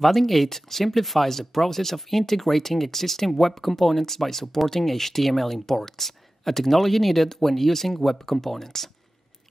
Vaadin 8 simplifies the process of integrating existing web components by supporting HTML imports, a technology needed when using web components.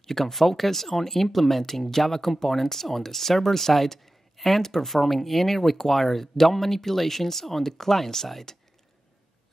You can focus on implementing Java components on the server side and performing any required DOM manipulations on the client side.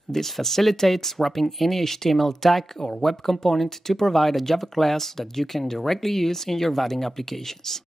This facilitates wrapping any HTML tag or web component to provide a Java class that you can directly use in your Vaadin applications.